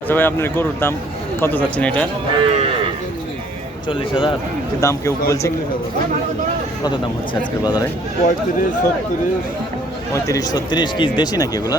আচ্ছা আপনার গরুর দাম কত যাচ্ছেন এটা? চল্লিশ হাজার। দাম কেউ বলছে কত দাম হচ্ছে আজকের বাজারে? পঁয়ত্রিশ ছত্রিশ পঁয়ত্রিশ, ছত্রিশ। কি, দেশি নাকি এগুলা?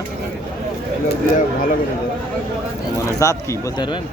মানে জাত কি, বলতে পারবেন?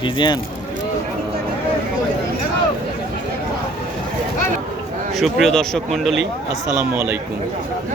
ফিজিয়ান। সুপ্রিয় দর্শক মণ্ডলী, আসসালামু আলাইকুম।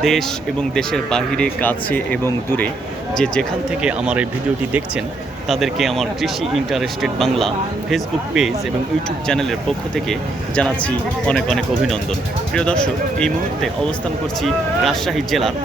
দেশ এবং দেশের বাহিরে, কাছে এবং দূরে যে যেখান থেকে আমার এই ভিডিওটি দেখছেন, তাদেরকে আমার কৃষি ইন্টারেস্টেড বাংলা ফেসবুক পেজ এবং ইউটিউব চ্যানেলের পক্ষ থেকে জানাচ্ছি অনেক অনেক অভিনন্দন। প্রিয় দর্শক, এই মুহূর্তে অবস্থান করছি রাজশাহী জেলার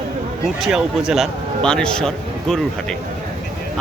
পুঠিয়া উপজেলার বানেশ্বর গরুর হাটে।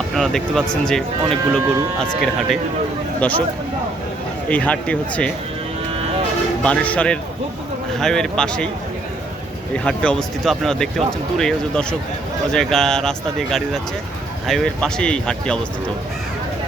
আপনারা দেখতে পাচ্ছেন যে অনেকগুলো গরু আজকের হাটে। দর্শক, এই হাটটি হচ্ছে বানেশ্বরের হাইওয়ের পাশেই এই হাটটি অবস্থিত। আপনারা দেখতে পাচ্ছেন দূরে যে দর্শক যে রাস্তা দিয়ে গাড়ি যাচ্ছে, হাইওয়ের পাশেই এই হাটটি অবস্থিত।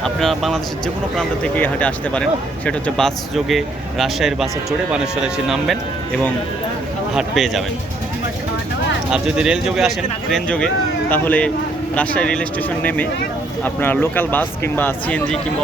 আপনারা বাংলাদেশের যে কোনো প্রান্ত থেকে এই হাটে আসতে পারেন। সেটা হচ্ছে বাস যোগে রাজশাহীর বাসে চড়ে বানেশ্বরে এসে নামবেন এবং হাট পেয়ে যাবেন। আর যদি রেল যোগে আসেন, ট্রেন যোগে, তাহলে রাজশাহী রেল স্টেশন নেমে আপনারা লোকাল বাস কিংবা সিএনজি কিংবা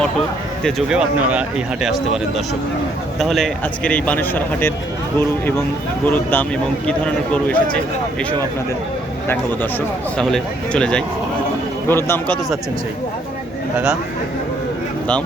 অটোতে যোগেও আপনারা এই হাটে আসতে পারেন, দর্শক। তাহলে আজকের এই বানেশ্বর হাটের গরু এবং গরুর দাম এবং কী ধরনের গরু এসেছে, এসব আপনাদের দেখাবো, দর্শক। তাহলে চলে যাই। গরুর দাম কত চাচ্ছেন সেই? কাকা? দাম?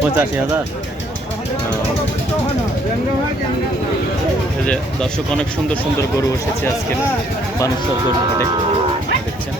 পঁচাশি হাজার। দর্শক, অনেক সুন্দর সুন্দর গরু এসেছে আজকের বানেশ্বর গরু হাটে। দেখছেন?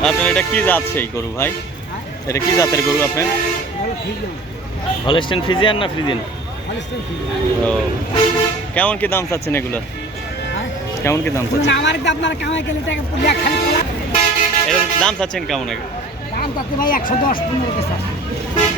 আপনার এটা কি জাত সেই গরু ভাই? এটা কি জাতের গরু আপনার? হলস্টেন ফিজিয়ান না ফ্রিজিয়ান? ও। কেমন কি দাম চাচ্ছেন এগুলো? কেমন কি দাম চাচ্ছেন? আমার দাম চাচ্ছেন কেমন একশো দশ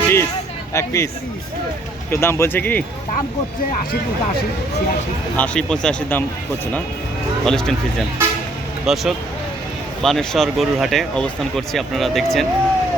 পিস, এক পিস। কেউ দাম বলছে কি? আশি পঁচাশি দাম করছে না? হলিস্টেন ফিজিয়ান দর্শক বানেশ্বর গরুর হাটে অবস্থান করছি। আপনারা দেখছেন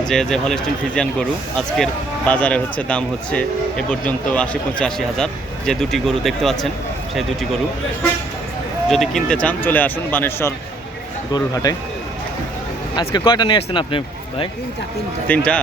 যে যে হলিস্টেন ফিজিয়ান গরু আজকের বাজারে হচ্ছে দাম হচ্ছে এ পর্যন্ত আশি পঁচাশি হাজার। যে দুটি গরু দেখতে পাচ্ছেন সেই দুটি গরু। যদি কিনতে চান চলে আসুন বানেশ্বর গরুর হাটে। আজকে কয়টা নিয়ে আসছেন আপনি ভাই? তিনটা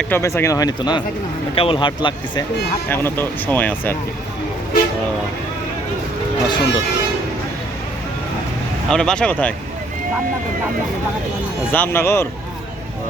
একটা বেচা কিনা হয়নি তো না? কেবল হাট লাগতেছে। এখনও তো সময় আছে আর কি। সুন্দর। আপনার বাসা কোথায়? জামনগর বাগাতে। জামনগর? ও,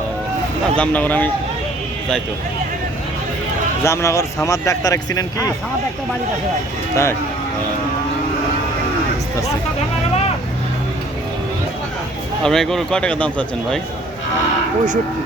না জামনগর আমি যাই তো। জামনগর সামাদ ডাক্তার অ্যাক্সিডেন্ট কি? হ্যাঁ, তাই? এই গরুর কয় টাকা দাম চাচ্ছেন ভাই? পঁয়ষট্টি।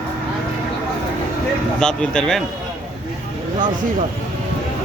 দাঁত বলতে পারবেন?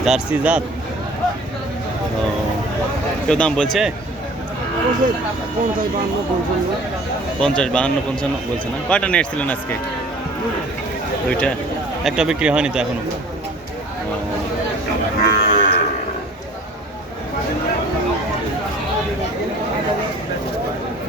জার্সি জাত। ও কেউ দাম বলছে? পঞ্চাশ বাহান্ন, পঞ্চান্ন বলছে না? কয়টা নেট ছিলেন আজকে? দুইটা। একটা বিক্রি হয়নি তো এখনও?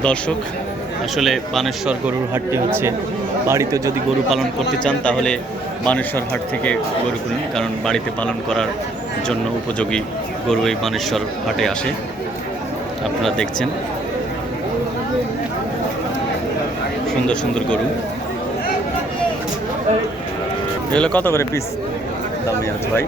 দর্শক, আসলে বানেশ্বর গরুর হাটটি হচ্ছে, বাড়িতে যদি গরু পালন করতে চান, তাহলে বানেশ্বর হাট থেকে গরু কিনুন, কারণ বাড়িতে পালন করার জন্য উপযোগী গরু এই বানেশ্বর হাটে আসে। আপনারা দেখছেন। সুন্দর সুন্দর গরু। এগুলো কত করে পিস দাম আছে ভাই।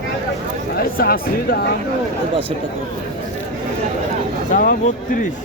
বত্রিশ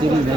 তিরিশ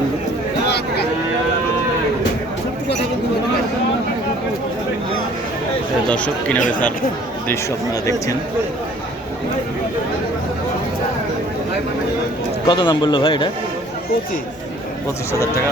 দর্শক কিনে বেচার দৃশ্য আপনারা দেখছেন। কত দাম বলল ভাই এটা? পঁচিশ। হাজার টাকা।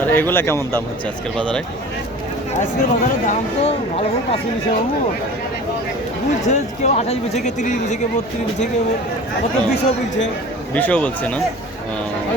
আর এগুলা কেমন দাম হচ্ছে আজকের বাজারে? আজকের বাজারে দাম তো ভালো করে কাছে বাবু। বুঝছে কেউ আঠাশ বুঝে কেউ তিরিশ বুঝে কেউ বত্রিশ বুঝে কেউ কত বিশও বুঝছে বিষয় বলছে না?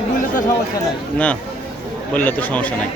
বুঝলে তো সমস্যা নাই। না বললে তো সমস্যা নাই।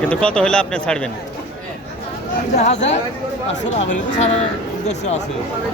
কিন্তু কত হলে আপনি ছাড়বেন দেখা যায় আসলে আমার তো সারা দেশে আছে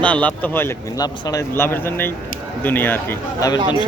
না লাভ তো হয় লাগবে। লাভ ছাড়া লাভের জন্যই দুনিয়া আর কি। লাভের জন্য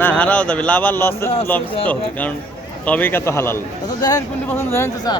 না হারাও যাবে। লাভ আর লস লস তো হবে কারণ তবেই কত হালাল। আচ্ছা দেখেন কোনটি পছন্দ দেখেন তো চা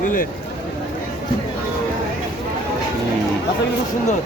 বুঝলে খুব সুন্দর।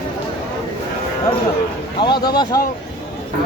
খাওয়া দাওয়া সব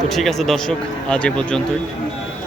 তো ঠিক আছে দর্শক আজ এ পর্যন্তই।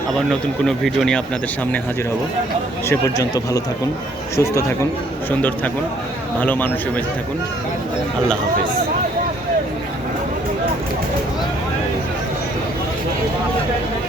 আবার নতুন কোনো ভিডিও নিয়ে আপনাদের সামনে হাজির হব সে পর্যন্ত ভালো থাকুন, সুস্থ থাকুন, সুন্দর থাকুন, ভালো মানুষে বেঁচে থাকুন আল্লাহ হাফেজ Thank you.